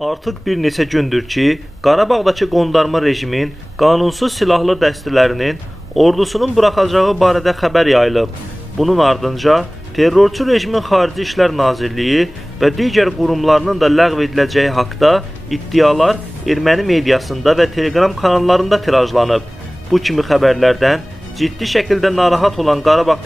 Artıq bir neçə gündür ki, Qarabağdakı qondarma rejimin qanunsuz silahlı dəstələrinin ordusunun buraxacağı barədə xəbər yayılıb. Bunun ardınca terrorçu rejimin Xarici İşlər Nazirliyi və digər qurumlarının da ləğv ediləcəyi haqqda iddialar erməni mediasında və Telegram kanallarında tirajlanıb. Bu kimi xəbərlərdən ciddi şəkildə narahat olan Qarabağ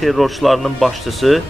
terrorçularının başçısı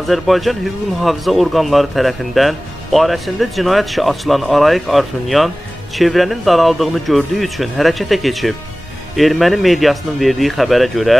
Azərbaycan hüquq mühafizə orqanları tərəfindən barəsində cinayət işi açılan Arayik Artunyan çevrənin daraldığını gördüyü üçün hərəkətə keçib. Erməni mediasının verdiyi xəbərə görə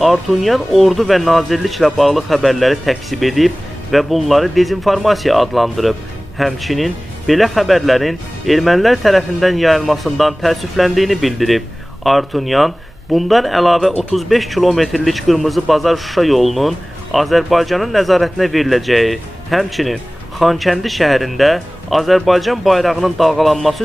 Artunyan ordu və nazirliklə bağlı xəbərləri təksib edib və bunları dezinformasiya adlandırıb. Həmçinin belə xəbərlərin ermənilər tərəfindən yayılmasından təəssüfləndiyini bildirib. Artunyan bundan əlavə 35 kilometrlik Qırmızı Bazar Şuşa yolunun Azərbaycanın nəzarətinə veriləcəyi, həmçinin Xankəndi şəhərində Azərbaycan bayrağının dalğalanması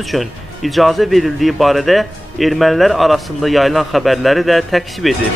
üçün icazə verildiyi barədə ermənilər arasında yayılan xəbərləri də təkzib edir.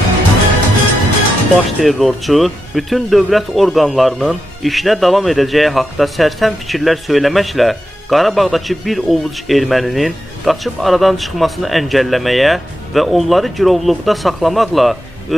Baş terrorçu bütün dövlət orqanlarının işinə davam edəcəyi haqqda sərsəm fikirlər söyləməklə Qarabağdakı bir ovuc erməninin qaçıb aradan çıxmasını əngəlləməyə və onları girovluqda saxlamaqla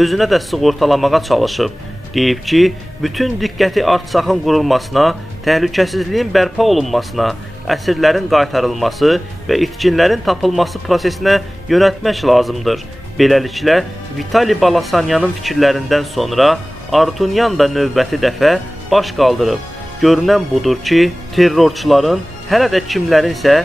özünə də sığortalamağa çalışıb. Deyib ki, bütün diqqəti artsaxın qurulmasına təhlükəsizliyin bərpa olunmasına, əsirlərin qaytarılması və itkinlərin tapılması prosesinə yönəltmək lazımdır. Beləliklə, Vitali Balasanyanın fikirlərindən sonra Artunyan da növbəti dəfə baş qaldırıb. Görünən budur ki, terrorçuların hələ də kimlərinsə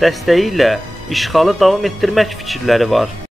dəstəyi ilə işğalı davam etdirmək fikirləri var.